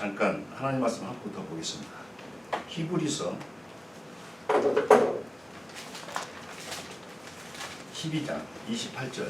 잠깐 하나님 말씀 한번 더 보겠습니다. 히브리서 12장 28절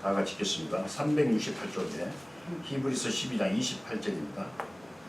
다 같이 읽겠습니다. 368쪽에 히브리서 12장 28절입니다.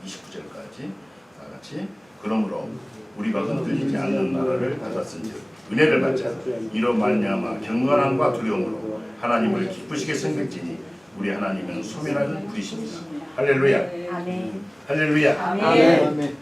29절까지 다 같이 그러므로 우리가 흔들리지 않는 나라를 받았은즉 은혜를 받자 이로 말미암아 경건함과 두려움으로 하나님을 기쁘시게 섬길지니 우리 하나님은 소멸하는 분이십니다. 할렐루야. 아멘. 할렐루야. 아멘.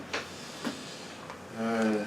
에,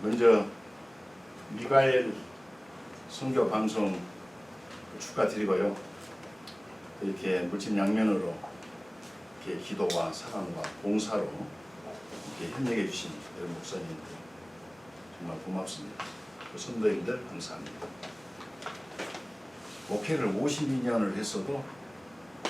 먼저 미가엘 선교 방송 축하드리고요. 이렇게 물질양면으로 이렇게 기도와 사랑과 봉사로 이렇게 협력해 주신 여러분 목사님들 정말 고맙습니다. 그 선도님들 감사합니다. 목회를 52년을 했어도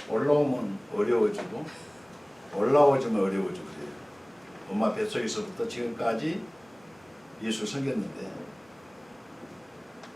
올라오면 어려워지고 올라오지면 어려워지고 그래요. 엄마 뱃속에서부터 지금까지 예수 섬겼는데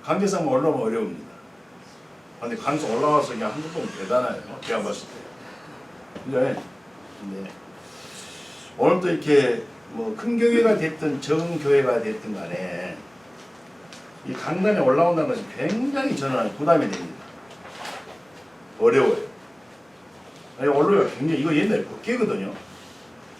관계상 올라오면 어려웁니다. 근데 관계 올라와서 그냥 한두 번 대단해요. 제가 봤을 때. 근데, 근데 오늘도 이렇게 뭐 큰 교회가 됐든 적은 교회가 됐든 간에 이 강단에 올라온다는 것이 굉장히 저는 부담이 됩니다. 어려워요. 아니 올라가 굉장히 이거 옛날에 법계거든요.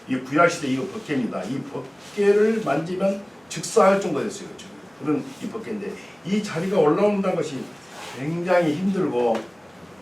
이 구약 시대 이거 법계입니다. 이 법계를 만지면 즉사할 정도 됐어요. 지금. 그런 이 법계인데 이 자리가 올라온다는 것이 굉장히 힘들고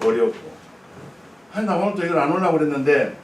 어렵고 아니 나 오늘 또 이걸 안 올라고 그랬는데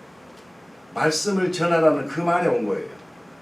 말씀을 전하라는 그 말에 온 거예요.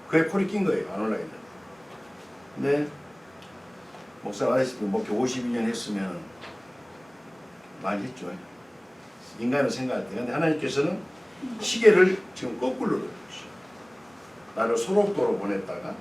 그게 콜이 낀 거예요. 안 있는. 근데 목사 아시피 목회 52년 했으면 많이 했죠. 인간을 생각할 때. 근데 하나님께서는 시계를 지금 거꾸로 돌려주셔. 나를 소록도로 보냈다가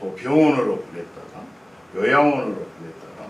또 병원으로 보냈다가 요양원으로 보냈다가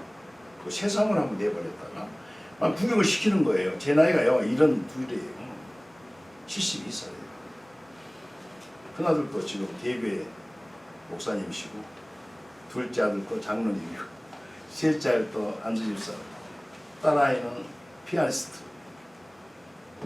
또 세상을 한번 내보냈다가 막 구경을 시키는 거예요. 제 나이가요. 이런 둘이에요. 72살이에요. 큰아들도 지금 대교회 목사님이시고 둘째 아들도 장로님이고 셋째 아들도 안수집사 딸아이는 피아니스트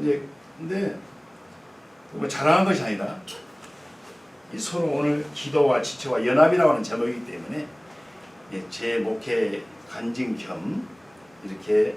이제 근데 뭐 자랑한 것이 아니라 이 서로 오늘 기도와 지체와 연합이라고 하는 제목이기 때문에 예, 제 목회 간증 겸 이렇게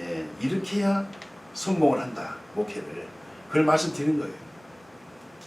예, 이렇게 해야 성공을 한다 목회를 그걸 말씀드린 거예요.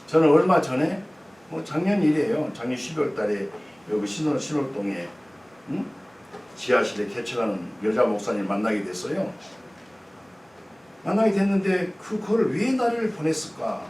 저는 얼마 전에 뭐 작년 일이에요. 작년 12월 달에 여기 신월 신월동에 응? 지하실에 개척하는 여자 목사님 만나게 됐어요. 만나게 됐는데 그 그걸 왜 나를 보냈을까?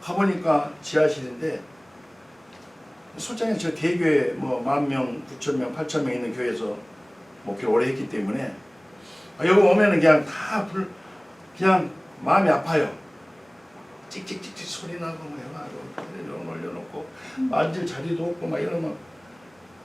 가보니까 지하실인데 솔직히 저 대교회 뭐만 명, 구천 명, 팔천 명 있는 교회에서 목회를 오래 했기 때문에 아, 여기 오면은 그냥 다 불, 그냥 마음이 아파요. 찍찍찍찍 소리 나고 뭐 해가지고 앉을 자리도 없고 막 이러면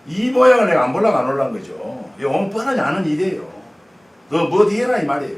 이 모양을 내가 안 보려고 안 올라간 거죠. 이 오면 뻔하지 않은 일이에요. 너뭐 해라 이 말이에요.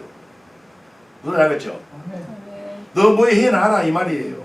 무슨 알겠죠? 너뭐 해놔라 이 말이에요.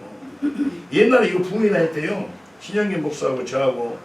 옛날에 이거 부인이나 했대요. 신영기 목사하고 저하고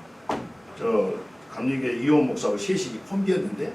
저 감리교 이호 목사하고 셋이 콤비였는데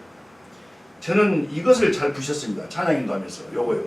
저는 이것을 잘 부셨습니다. 찬양인도 하면서 요거요.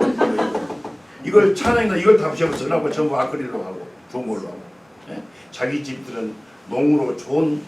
요거, 요거. 이걸 찬양인도 이걸 다 부셔버렸어요. 전부 아크릴로 하고 좋은 걸로 하고 예? 자기 집들은 농으로 좋은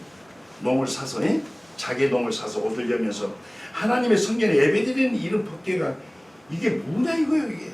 농을 사서 예? 자기 농을 사서 여면서 하나님의 성전에 예배드리는 이런 법계가 이게 뭐냐 이거예요 이게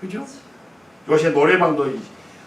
그죠? 요새 노래방도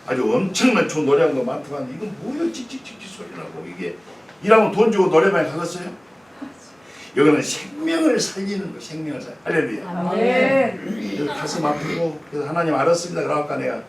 아주 엄청난 좋은 노래방도 많더만 이건 뭐야 찍찍찍찍 소리 나고 이게 일하면 돈 주고 노래방에 가겠어요? 여기는 생명을 살리는 거 생명을 살 할렐루야 아멘. 여기 가슴 아프고 그래서 하나님 알았습니다 그러니까 내가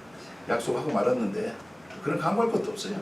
약속하고 말았는데 그런 강구할 것도 없어요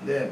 근데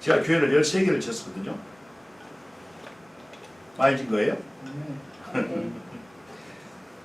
제가 교회를 13개를 쳤거든요 많이 진 거예요?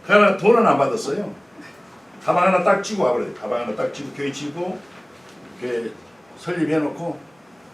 그러나 돈은 안 받았어요. 가방 하나 딱 쥐고 와버려요. 가방 하나 딱 쥐고 교회 쥐고 교회 설립해놓고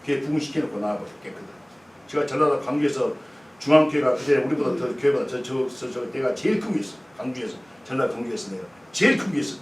교회 부흥시켜놓고 나와버려 깨끗하게. 제가 전라도 광주에서 중앙교회가 그때 우리보다 더 교회보다 저, 저, 저, 저 내가 제일 큰게 있어. 광주에서 전라도 광주에서 내가 제일 큰게 있어.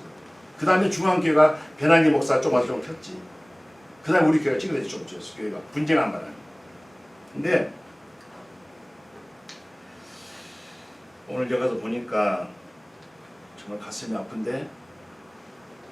그 다음에 중앙교회가 배낭기 목사 좀 와서 좀 폈지. 그 다음에 우리 교회가 찌그러져 좁혀졌어 교회가 분쟁한 바람에 근데 오늘 여기 가서 보니까 정말 가슴이 아픈데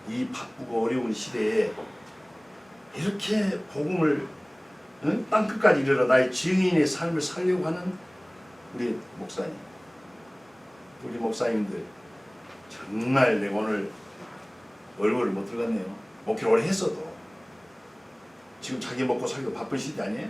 이 바쁘고 어려운 시대에 이렇게 복음을 응? 땅끝까지 이르러 나의 증인의 삶을 살려고 하는 우리 목사님 우리 목사님들 정말 내가 오늘 얼굴을 못 들어갔네요 목회를 오래 했어도 지금 자기 먹고 살기도 바쁜 시대 아니에요?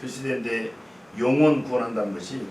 그 시대인데 영혼 구원한다는 것이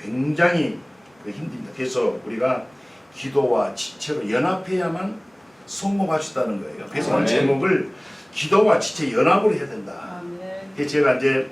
굉장히 그 힘듭니다. 그래서 우리가 기도와 지체로 연합해야만 성공할 수 있다는 거예요. 그래서 오늘. 제목을 기도와 지체 연합으로 해야 된다. 아멘. 그래서 제가 이제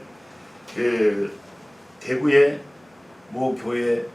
그 대구의 모 교회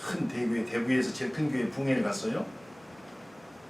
큰 대교회 대구에서 제일 큰 교회 붕해를 갔어요.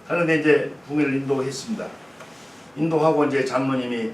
가는데 이제 붕해를 인도했습니다. 인도하고 이제 장로님이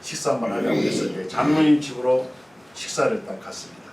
식사 한번 하자고 해서 이제 장로님 집으로 식사를 딱 갔습니다.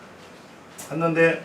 갔는데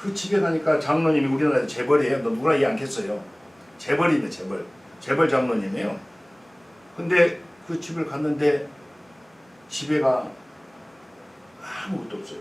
그 집에 가니까 장로님이 우리나라에 재벌이에요. 너 누구나 이해 않겠어요. 재벌이네 재벌. 재벌 장로님이에요. 근데 그 집을 갔는데 집에가 아무것도 없어요.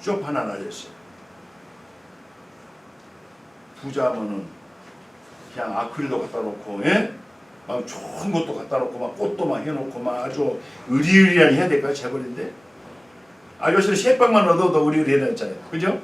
쇼 하나 날렸어요. 부자면은 그냥 아크릴도 갖다 놓고, 예? 막 좋은 것도 갖다 놓고, 막 꽃도 막 해놓고, 막 아주 의리의리하게 해야 될까요? 재벌인데? 아저씨는 셰빵만 얻어도 의리의리해야 되잖아요. 그죠?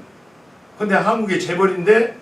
근데 한국의 재벌인데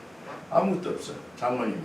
아무것도 없어요. 장모님이.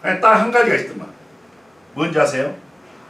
그냥 딱 한 가지가 있더만. 뭔지 아세요?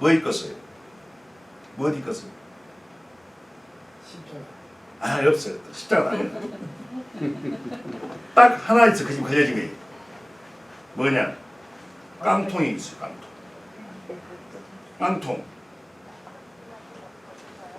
뭐 입었어요? 뭐 어디 입었어요? 아 없어요. 또 십자가 아니에요. 딱 하나 있어 그집 걸려진 게 뭐냐? 깡통이 있어요. 깡통. 깡통.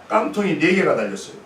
깡통이 네 개가 달렸어요.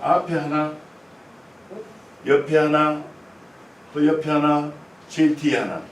앞에 하나, 옆에 하나, 또 옆에 하나, 제일 뒤에 하나.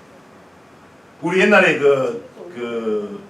우리 옛날에 그, 그,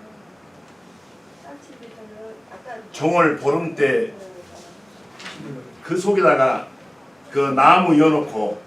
정월 보름 때 그 속에다가 그 나무 이어놓고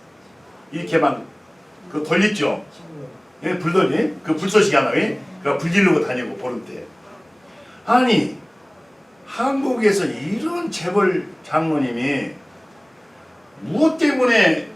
이렇게만 그 돌렸죠. 예, 불돌이 그 불쏘시개 하나, 예? 그불 지르고 다니고 보름 때. 아니 한국에서 이런 재벌 장로님이 무엇 때문에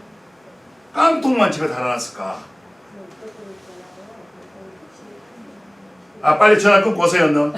깡통만 집에 달아놨을까? 아 빨리 전화 끊고 오세요, 너.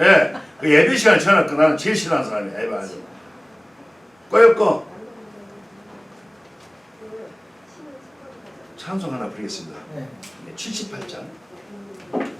예, 그 예배 시간 전화 끊. 나는 제일 싫어하는 사람이야, 예배 아주. 꺼요 꺼. 찬송 하나 부르겠습니다. 네. 네, 78장.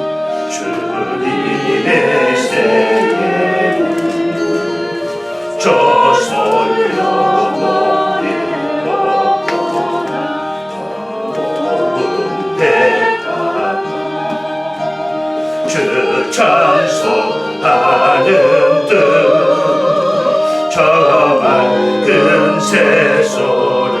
새소리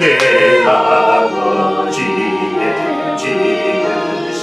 내 아버지의 지으신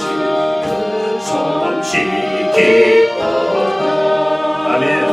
솜씨 기뻐 아멘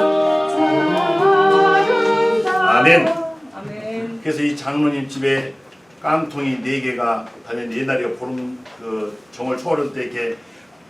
아멘 아멘. 그래서 이 장로님 집에 깡통이 네 개가 달린 옛날에 보름 그 정월 초월 때 이렇게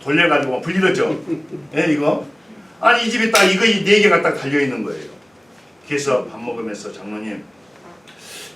돌려가지고 막 불리었죠. 예 이거 아니 이 집에 딱 이거 이 네 개가 딱 달려 있는 거예요. 그래서 밥 먹으면서 장로님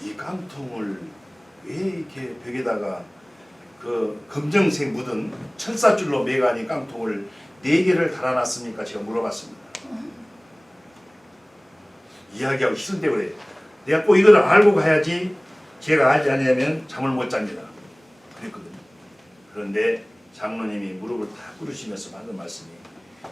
이 깡통을 왜 이렇게 벽에다가 그 검정색 묻은 철사줄로 매가니 깡통을 네 개를 달아놨습니까? 제가 물어봤습니다. 이야기하고 싫은데 그래. 내가 꼭 이거를 알고 가야지 제가 알지 않으면 잠을 못 잡니다. 그랬거든요. 그런데 장로님이 무릎을 탁 꿇으시면서 하는 말씀이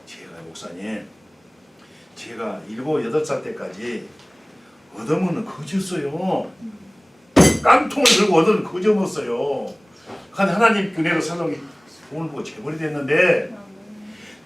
제가 목사님 제가 일곱 여덟 살 때까지 얻어먹는 거지였어요. 깡통을 들고 얻어는 거지였어요. 근데 하나님 은혜로 살롱이 돈을 보고 재벌이 됐는데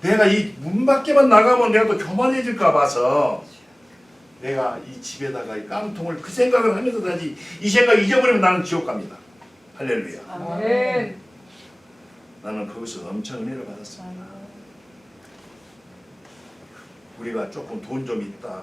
내가 이 문 밖에만 나가면 내가 또 교만해질까 봐서 내가 이 집에다가 이 깡통을 그 생각을 하면서 다지 이 생각 잊어버리면 나는 지옥 갑니다. 할렐루야. 아멘. 나는 거기서 엄청 은혜를 받았습니다. 우리가 조금 돈 좀 있다,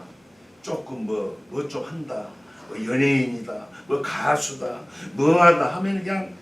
조금 뭐 뭐 좀 한다, 뭐 연예인이다, 뭐 가수다, 뭐 하다 하면 그냥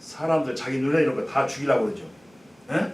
사람들 자기 눈에 이런 거 다 죽이려고 그러죠. 예?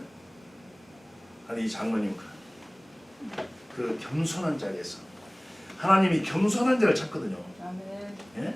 아니 이 장로님 그 겸손한 자리에서 하나님이 겸손한 자를 찾거든요. 아멘. 예?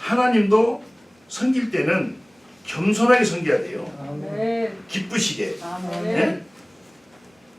하나님도 섬길 때는 겸손하게 섬겨야 돼요. 아멘. 기쁘시게. 아멘. 예?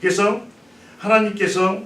그래서 하나님께서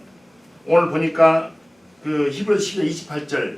오늘 보니까 그 히브리서 10장 28절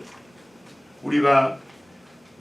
우리가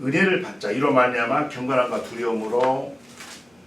은혜를 받자 이로 말미암아 경건함과 두려움으로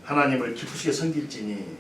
하나님을 기쁘시게 섬길지니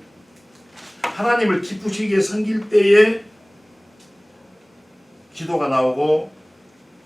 하나님을 기쁘시게 섬길 때에 기도가 나오고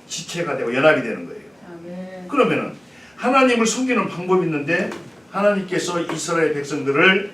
지체가 되고 연합이 되는 거예요. 아멘. 그러면은 하나님을 섬기는 방법이 있는데 하나님께서 이스라엘 백성들을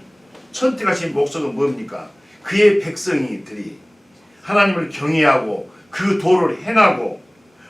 선택하신 목적은 뭡니까? 그의 백성이들이 하나님을 경외하고 그 도를 행하고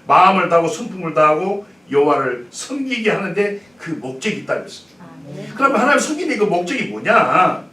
마음을 다하고 성품을 다하고 여호와를 섬기게 하는데 그 목적이 있다고 했습니다. 아멘. 그러면 하나님 섬기는 그 목적이 뭐냐?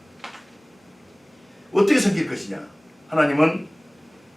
어떻게 섬길 것이냐? 하나님은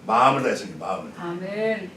마음을 다해 섬겨 마음을. 아멘.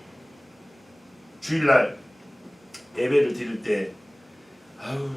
주일날 예배를 드릴 때 아우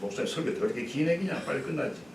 목사님 설교 더 이렇게 기네 그냥 빨리 끝나지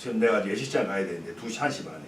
지금 내가 아직 6시간 가야 되는데 2시 1시 반에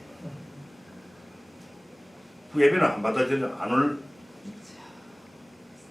그 예배는 안 받아주는 안올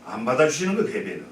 안 받아주시는 거그 예배는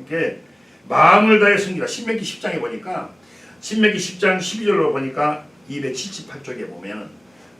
이렇게 마음을 다해 섬기라 신명기 10장에 보니까 신명기 10장 12절로 보니까 278쪽에 보면은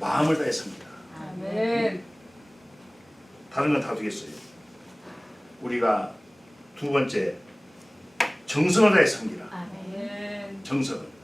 마음을 다해 섬기라 아멘. 다른 건다 되겠어요. 우리가 두 번째 정성을 다해 섬기라. 아멘. 정성을.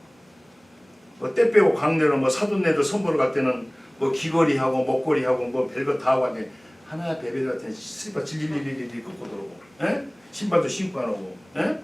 뭐때 빼고 광내로 뭐 사돈네들 선보러 갈 때는 뭐 귀걸이하고 목걸이하고 뭐 별거 다 하고 하니 하나 베베 같은 슬퍼 질질질질질 끄고 들어오고 에? 신발도 신고 안 오고 에?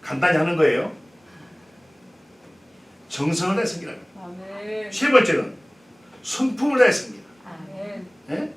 간단히 하는 거예요. 정성을 다해 섬기라. 아멘. 세 번째는 성품을 다해 섬기라. 아멘. 예?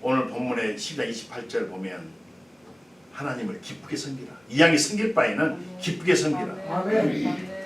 오늘 본문의 10장 28절 보면 하나님을 기쁘게 섬기라. 이왕이 섬길 바에는 기쁘게 섬기라.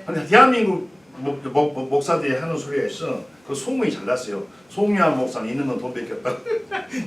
근데 대한민국 목, 목, 목- 목사들이 하는 소리가 있어. 그 소문이 잘 났어요. 송미한 목사는 있는 건 돈 뺏겼다.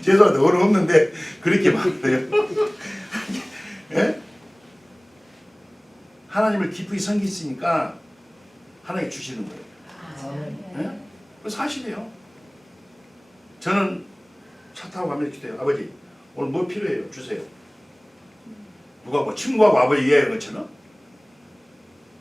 죄송한데 어른 없는데 그렇게 말해요. 예? 하나님을 기쁘게 섬기시니까 하나님 주시는 거예요. 아멘. 그 사실이에요. 저는 차 타고 가면 기도해요. 아버지 오늘 뭐 필요해요? 주세요. 누가 뭐 친구하고 아버지 이해하는 것처럼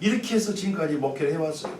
이렇게 해서 지금까지 목회를 해왔어요.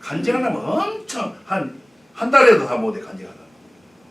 간증을 하면 엄청 한 한 달에도 다 못해 간증하다.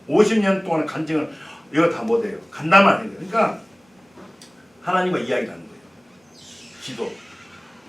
50년 동안 간증을 이거 다 못해요. 간다만 아니에요. 그러니까 하나님과 이야기를 하는 거예요. 기도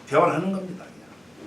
대화를 하는 겁니다.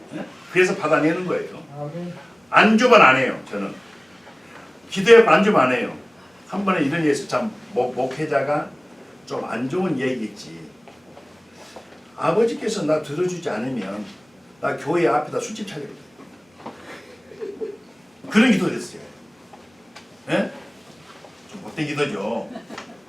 그냥. 예? 그래서 받아내는 거예요. 안 주면 안 해요. 저는 기도에 안 주면 안 해요. 한 번에 이런 얘기해서 참 목, 목회자가 좀 안 좋은 얘기겠지. 아버지께서 나 들어주지 않으면 나 교회 앞에다 술집 차리거든. 그런 기도 됐어요. 예? 좀 못된 기도죠.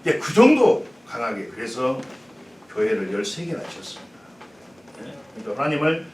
예, 그 정도 강하게 그래서 교회를 13개나 지었습니다. 예? 그러니까 하나님을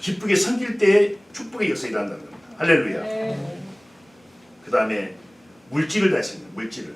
기쁘게 섬길 때에 축복의 역사 일어난다는 겁니다. 할렐루야. 아멘. 그 다음에 물질을 다했습니다. 물질을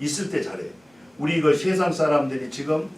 있을 때 잘해. 우리 그 세상 사람들이 지금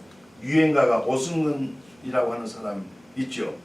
유행가가 오승근이라고 하는 사람 있죠.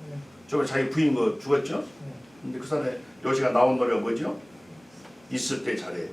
저거 자기 부인 거 죽었죠. 근데 그 사람의 요시가 나온 노래가 뭐죠? 있을 때 잘해.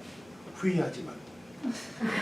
후회하지 말고.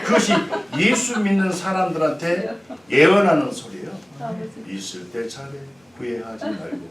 그것이 예수 믿는 사람들한테 예언하는 소리예요. 아버지. 있을 때 잘해. 후회하지 말고.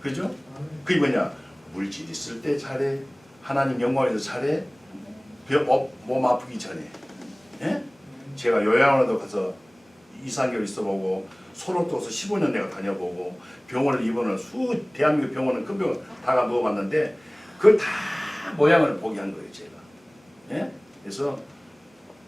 그죠? 그게 뭐냐? 물질 있을 때 잘해. 하나님 영광에서 잘해. 병- 어, 몸 아프기 전에. 예? 제가 요양원에도 가서 2, 3개월 있어보고 소로토서 15년 내가 다녀보고 병원을 입원을 수 대한민국 병원은 큰 병원 다가 누워봤는데 그걸 다 모양을 보게 한 거예요 제가. 예? 그래서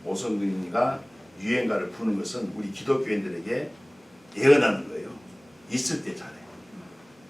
오성근이가 유행가를 부는 것은 우리 기독교인들에게 예언하는 거예요. 있을 때 잘해.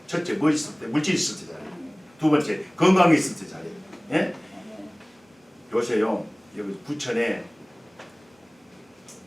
첫째 뭐 있을 때 물질 있을 때 잘해. 두 번째 건강이 있을 때 잘해. 예? 요새요 여기 부천에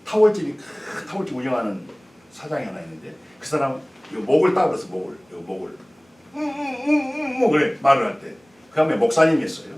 타월집이 큰 타월집 운영하는 사장이 하나 있는데 그 사람 요 목을 따버렸어 목을 요 목을 응응응응 그래 말을 할 때 그 다음에 목사님이었어요.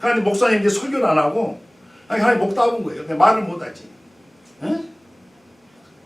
그런데 목사님 이제 설교를 안 하고 아니 하나님 목 따본 거예요. 그냥 말을 못 하지. 응?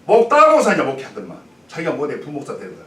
목 따고 사냐 목회 하더만 자기가 뭐대 부목사 되더라.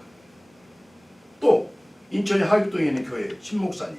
또 인천의 하육동에 있는 교회 신목사님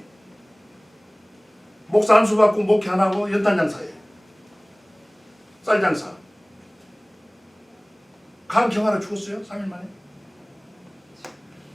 목사 안수 받고 목회 안 하고 연탄 장사예요. 쌀 장사. 간경 하나 죽었어요. 3일 만에.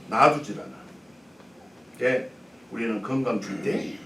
놔두질 않아. 예, 우리는 건강 줄 때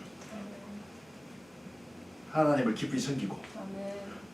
하나님을 깊이 섬기고.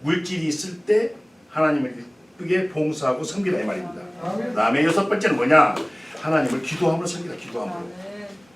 물질이 있을 때 하나님을 크게 봉사하고 섬기라 이 말입니다. 그 다음에 여섯 번째는 뭐냐? 하나님을 기도함으로 섬기라 기도함으로.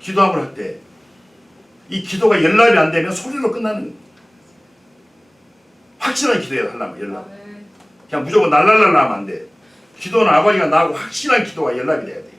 기도함을 할때 이 기도가 연락이 안 되면 소리로 끝나는. 확실한 기도해야 하려면 연락. 아멘. 그냥 무조건 날랄랄라 하면 안 돼. 기도는 아버지가 나하고 확실한 기도가 연락이 돼야 돼.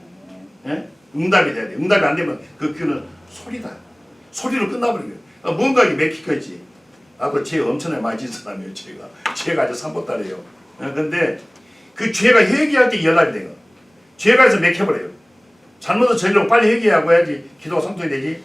예? 응답이 돼야 돼. 응답이 안 되면 그 귀는 소리다. 소리로 거예요. 아, 뭔가 이게 맥히겠지. 나도 죄 엄청나게 많이 진 사람이에요. 죄가. 죄가 아주 삼보따래요. 어, 근데 그 죄가 회개할 때 연락이 돼요. 죄가 해서 맥혀버려요. 잘못을 저지르고 빨리 회개하고 해야지 기도가 성통이 되지.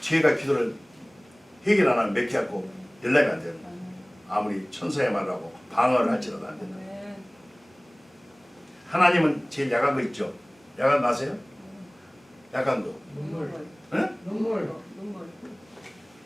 죄가 기도를 회개를 안 하면 맥혀갖고 연락이 안 돼요. 아무리 천사의 말하고 방어를 할지라도 안 된다. 아멘. 하나님은 제일 야간 거 있죠. 야간 아세요? 야간 거. 눈물 응? 눈물 눈물.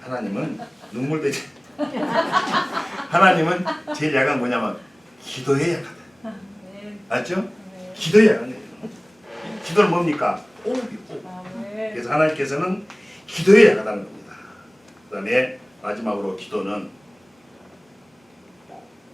하나님은 눈물 대지. 하나님은 제일 야간 뭐냐면 기도에 약하다. 아멘. 맞죠? 아멘. 기도에 약한 거예요. 기도는 뭡니까? 호흡이고. 아멘. 그래서 하나님께서는 기도에 약하다는 겁니다. 그 다음에 마지막으로 기도는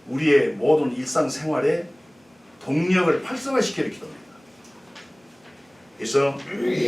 우리의 모든 일상생활에 동력을 활성화시키는 기도입니다. 그래서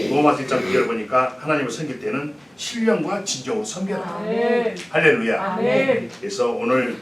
로마서 1장 9절 보니까 하나님을 섬길 때는 신령과 진정으로 섬겨라. 아멘. 할렐루야. 아멘. 그래서 오늘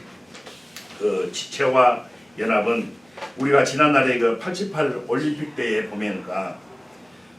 그 지체와 연합은 우리가 지난날에 그 88 올림픽 때에 보면가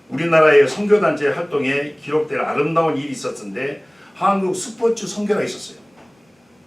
우리나라의 선교단체 활동에 기록될 아름다운 일이 있었는데 한국 스포츠 선교가 있었어요.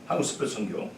한국 스포츠 선교.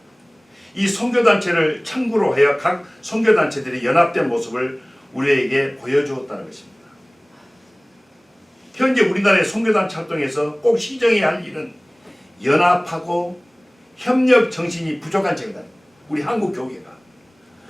이 선교단체를 창구로 하여 각 선교단체들이 연합된 모습을 우리에게 보여주었다는 것입니다. 현재 우리나라의 선교단체 활동에서 꼭 시정해야 할 일은 연합하고 협력 정신이 부족한 죄다. 우리 한국 교회가.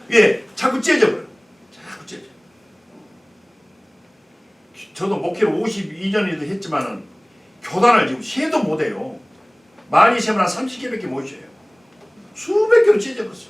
왜? 자꾸 째져버려. 자꾸 째져. 저도 목회를 52년에도 했지만은 교단을 지금 세도 못해요. 많이 세면 한 30개밖에 못 쉬어요. 수백 개로 째져버렸어.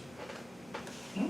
응?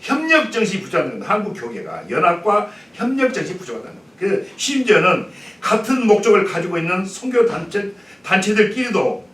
협력 정신이 부족한 겁니다. 한국 교회가 연합과 협력 정신이 부족하다는 겁니다. 그 심지어는 같은 목적을 가지고 있는 선교 단체 단체들끼리도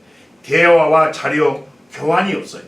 대화와 자료 교환이 없어요.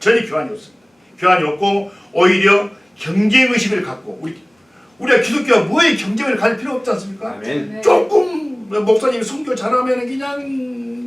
전혀 교환이 없습니다. 교환이 없고 오히려 경쟁 의식을 갖고 우리 우리가 기독교가 뭐에 경쟁을 가질 필요 없지 않습니까? 아멘 조금 목사님이 선교 잘하면 그냥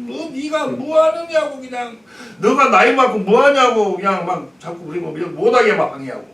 너 네가 뭐 하느냐고 그냥. 너가 나이 많고 뭐 하냐고 그냥 막 자꾸 우리 뭐 못하게 막 방해하고.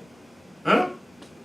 응?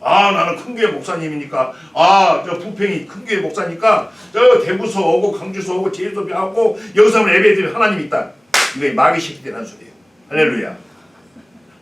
아 나는 큰 교회 목사님이니까. 아 저 부평이 큰 교회 목사니까. 저 대구서 오고 강주서 오고 제주도 하고 여기서 하면 예배 드리면 하나님 있다. 이거 마귀 하는 소리예요. 할렐루야.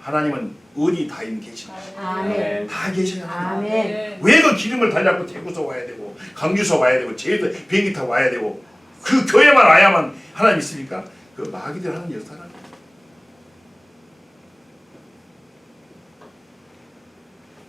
하나님은 은이 다 있는 계시다 아멘. 다 계셔요 하나님. 아멘. 왜그 기름을 달라고 대구서 와야 되고 강주서 와야 되고 제주도 비행기 타고 와야 되고 그 교회만 와야만 하나님 있습니까? 그 마귀들 하는 역사는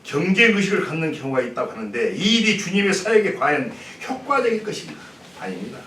경쟁 의식을 갖는 경우가 있다고 하는데 이 일이 주님의 사역에 과연 효과적일 것입니다. 아닙니다.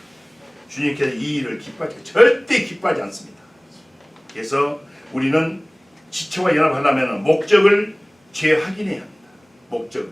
주님께서 이 일을 기뻐하지 절대 기뻐하지 않습니다. 그래서 우리는 지체와 연합하려면 목적을 재확인해야 합니다. 목적을.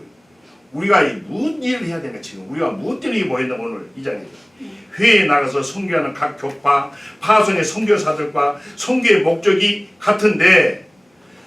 우리가 이 무슨 일을 해야 되는가 지금 우리가 무엇 때문에 모였나 오늘 이 자리에 회에 나가서 선교하는 각 교파 파송의 선교사들과 선교의 목적이 같은데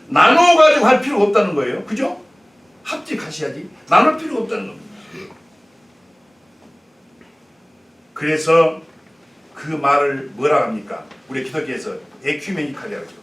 나눠 가지고 할 필요가 없다는 거예요. 그죠? 합직하셔야지 나눌 필요가 없다는 겁니다. 그래서 그 말을 뭐라 합니까? 우리 기독교에서 에큐메니칼이라고 하죠.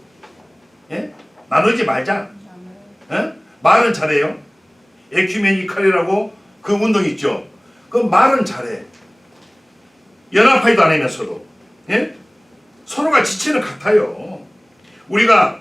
예? 나누지 말자. 아멘. 말은 잘해요. 에큐메니칼이라고 그 운동 있죠. 그 말은 잘해. 연합하지도 않으면서도 예? 서로가 지체는 같아요. 우리가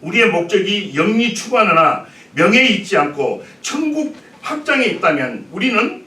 우리의 목적이 영리 추구하느나 명예에 있지 않고 천국 확장에 있다면 우리는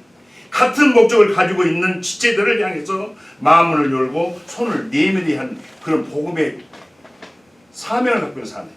같은 목적을 가지고 있는 지체들을 향해서 마음을 열고 손을 내밀히 한 그런 복음의 사명을 갖고 있는 사람들.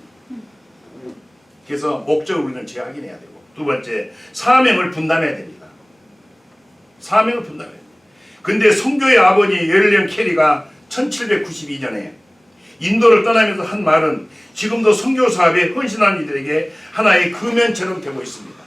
그래서 목적을 우리는 재확인해야 되고 두 번째 사명을 분담해야 됩니다. 사명을 분담해야 됩니다. 근데 성교의 아버지 열리언 캐리가 1792년에 인도를 떠나면서 한 말은 지금도 선교 사업에 헌신한 이들에게 하나의 금연처럼 되고 있습니다.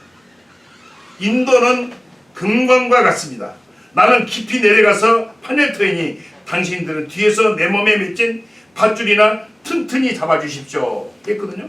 인도는 금광과 같습니다. 나는 깊이 내려가서 판을 터이니 당신들은 뒤에서 내 몸에 맺힌 밧줄이나 튼튼히 잡아주십시오. 했거든요.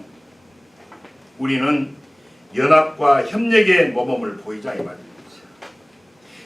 우리는 연합과 협력의 모범을 보이자 이 말입니다.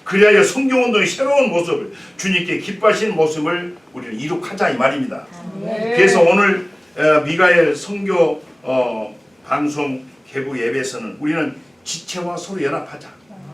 그리하여 성경운동의 새로운 모습을 주님께 기뻐하시는 모습을 우리는 이룩하자 이 말입니다. 네. 그래서 오늘 어, 미가엘 성교 어, 방송 개부 예배에서는 우리는 지체와 서로 연합하자.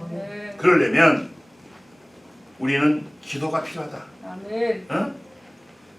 아멘. 그러려면 우리는 기도가 필요하다. 아멘. 어?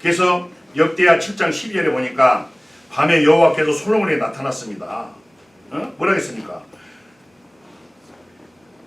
그래서 역대하 7장 12절에 보니까 밤에 여호와께서 솔로몬에게 나타났습니다. 어? 뭐라 했습니까?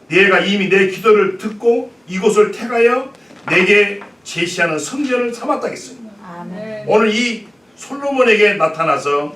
내가 이미 내 기도를 듣고 이곳을 택하여 내게 제시하는 성전을 삼았다 했습니다. 아멘. 오늘 이 솔로몬에게 나타나서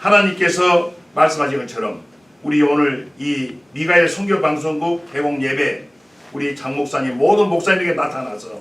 하나님께서 말씀하신 것처럼 우리 오늘 이 미가엘 성교 방송국 개봉 예배 우리 장 목사님 모든 목사님에게 나타나서.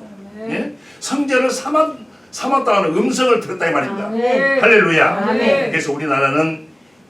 예? 성전을 삼았, 삼았다는 음성을 들었다 이 말입니다. 아멘. 할렐루야. 아멘. 그래서 우리나라는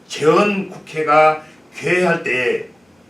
재헌 국회가 개회할 때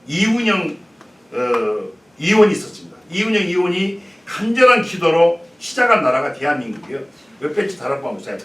이운영 어, 의원이 있었습니다. 이운영 의원이 간절한 기도로 시작한 나라가 대한민국이요. 몇 페이지 달아봐 보세요.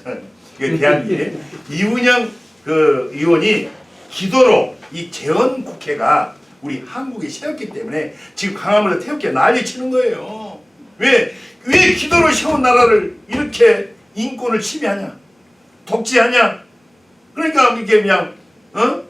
이게 대한민국. 이운영 그 의원이 기도로 이 재헌 국회가 우리 한국에 세웠기 때문에 지금 강화문에 태극기 난리 치는 거예요. 왜? 왜 기도로 세운 나라를 이렇게 인권을 침해하냐? 독재하냐? 그러니까 이게 그냥 어?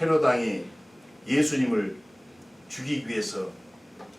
헤로당이 예수님을 죽이기 위해서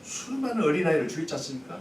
수많은 어린아이를 죽였지 않습니까?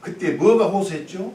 그때 뭐가 호소했죠?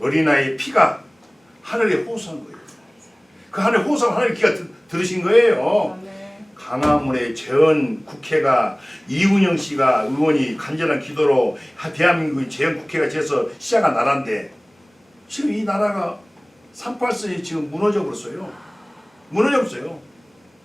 어린아이의 피가 하늘에 호소한 거예요. 그 하늘에 호소한 하나님 귀가 들- 들으신 거예요. 강화문의 재헌 국회가 이훈영 씨가 의원이 간절한 기도로 하- 대한민국의 재헌 국회가 돼서 시작한 나라인데 지금 이 나라가 38선이 지금 무너져 버렸어요. 무너져 버렸어요.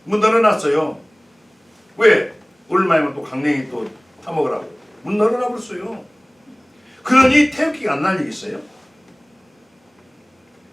문 열어놨어요. 왜? 얼마면 또 강냉이 또 타먹으라고. 문 열어놔 버렸어요. 그러니 태극기가 안 날리겠어요?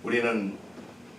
우리는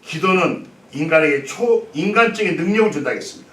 기도는 인간에게 초 인간적인 능력을 준다겠습니다.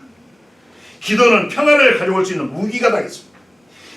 기도는 평화를 가져올 수 있는 무기가 되겠습니다.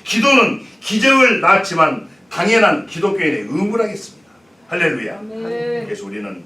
기도는 기적을 낳았지만 당연한 기독교인의 의무라겠습니다. 할렐루야. 아멘. 그래서 우리는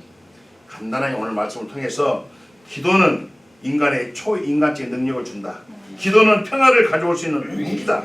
간단하게 오늘 말씀을 통해서 기도는 인간의 초인간적인 능력을 준다. 기도는 평화를 가져올 수 있는 무기다.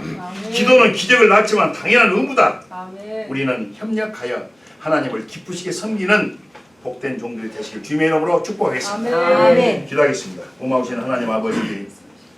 기도는 기적을 낳았지만 당연한 의무다. 아멘. 우리는 협력하여 하나님을 기쁘시게 섬기는 복된 종들이 되시길 주님의 이름으로 축복하겠습니다. 아멘. 기도하겠습니다. 고마우신 하나님 아버지,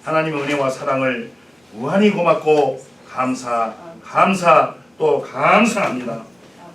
하나님의 은혜와 사랑을 무한히 고맙고 감사, 감사 또 감사합니다.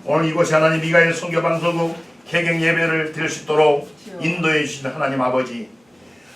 오늘 이곳이 하나님 미가엘 선교 방송국 개경 예배를 드릴 수 있도록 인도해 주신 하나님 아버지,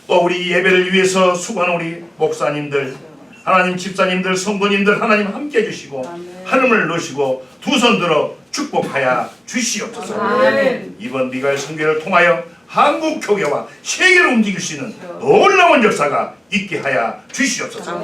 또 우리 예배를 위해서 수고하는 우리 목사님들, 하나님 집사님들, 성도님들 하나님 함께 해주시고. 하늘을 넣으시고 두 손 들어 축복하여 주시옵소서. 아멘. 이번 미가엘 선교를 통하여 한국 교회와 세계를 움직일 수 있는 놀라운 역사가 있게 하여 주시옵소서.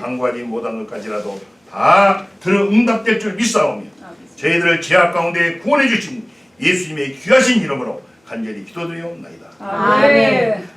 한 가지 못한 것까지라도 다 들어 응답될 줄 믿사오며 저희들을 죄악 가운데 구원해 주신 예수님의 귀하신 이름으로 간절히 기도드리옵나이다. 아멘.